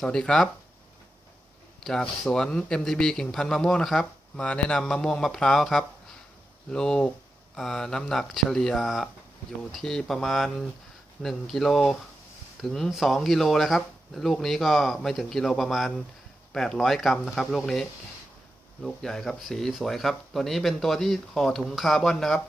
สวัสดีครับ จากสวน MTB กิ่งพันธุ์มะม่วงนะครับ มาแนะนำมะม่วงมะพร้าวครับ ลูกน้ำหนักเฉลี่ยอยู่ที่ประมาณ 1กิโลถึง 2กิโลเลยครับ ลูกนี้ก็ไม่ถึงกิโลประมาณ 800 กรัมนะครับ ลูกนี้ ลูกใหญ่ครับสีสวยครับ ตัวนี้เป็นตัวที่ห่อถุงคาร์บอนนะครับ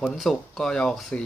ผลสุกก็จะออกสี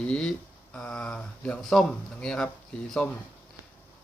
เหลืองส้มอย่างนี้ยครับ สีส้ม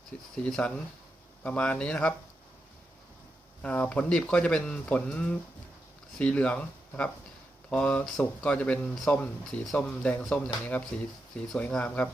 สสีสัน ประมาณนี้นะครับผลดิบก็จะเป็นผลสีเหลืองนะครับ พอสุกก็จะเป็นส้ม สีส้มแดงส้มอย่างนี้ครับ สีสีสวยงามครับ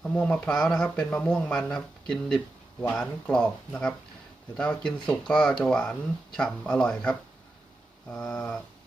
มะม่วงมะพร้าวนะครับ เป็นมะม่วงมันนะครับ กินดิบหวานกรอบนะครับแต่ถ้ากินสุกก็จะหวานฉ่ำอร่อยครับ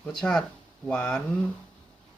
รสชาติหวาน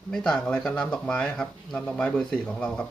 ไม่ต่างอะไรกับน้ำดอกไม้ครับน้ำดอกไม้เบอร์สี่ของเราครับ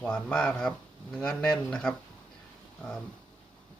หวานมากนะครับ เนื้อแน่นนะครับ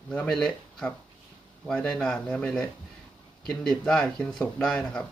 เนื้อไม่เละครับ ไว้ได้นานเนื้อไม่เละ กินดิบได้กินสุกได้นะครับ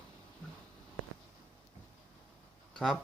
ครับ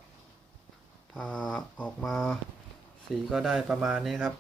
พาออกมาสีก็ได้ประมาณนี้ครับ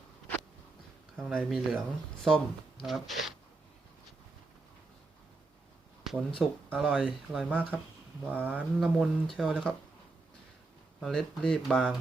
ข้างในมีเหลืองส้มนะครับ ผลสุกอร่อยอร่อยมากครับ หวานละมุนเชียวเลยครับเมล็ดรีบบาง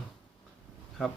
ครับ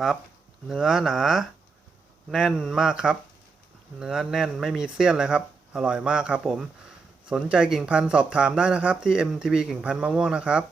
ครับ เนื้อหนา แน่นมากครับ เนื้อแน่นไม่มีเสี้ยนเลยครับ อร่อยมากครับผม สนใจกิ่งพันธุ์สอบถามได้นะครับ ที่ MTB กิ่งพันธุ์มะม่วงนะครับ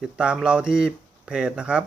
ติดตามเราที่เพจนะครับ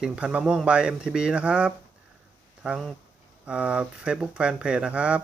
กิ่งพันธุ์มะม่วง by MTB นะครับ ทางเฟซบุ๊กแฟนเพจนะครับ